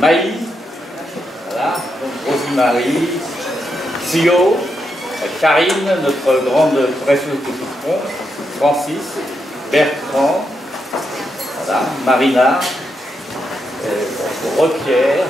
Maï, voilà, Rosemary, Sio, Karine, notre grande précieuse petite Francis, Bertrand, voilà, Marina, euh, Repierre,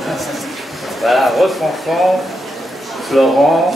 voilà, Florence,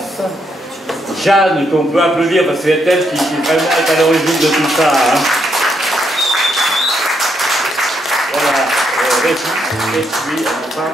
Jeanne, qu'on peut applaudir parce que c'est elle qui, vraiment est à l'origine de tout ça. Hein. Voilà, euh,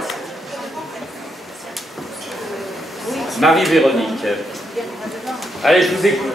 Marie-Véronique. Allez, je vous écoute.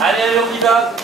Allez, allez, on y va.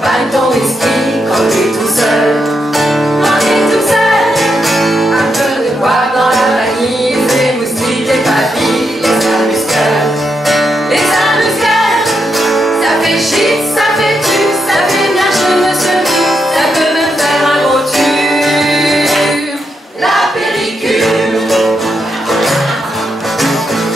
Accompagne ton whisky quand t'es tout seul.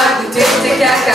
Moi goûter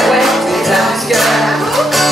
went to the amuseurs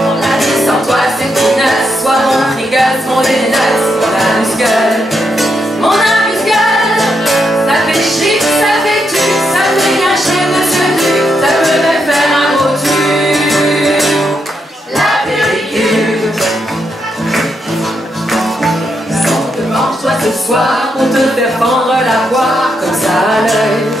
la voir comme ça à l'œil.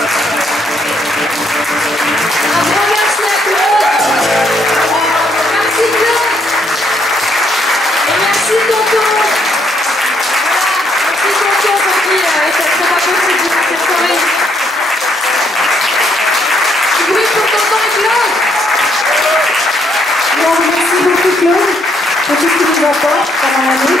de tout ce qui nous apporte pendant l'année.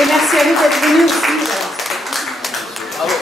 Et merci à vous d'être venus aussi. Bravo.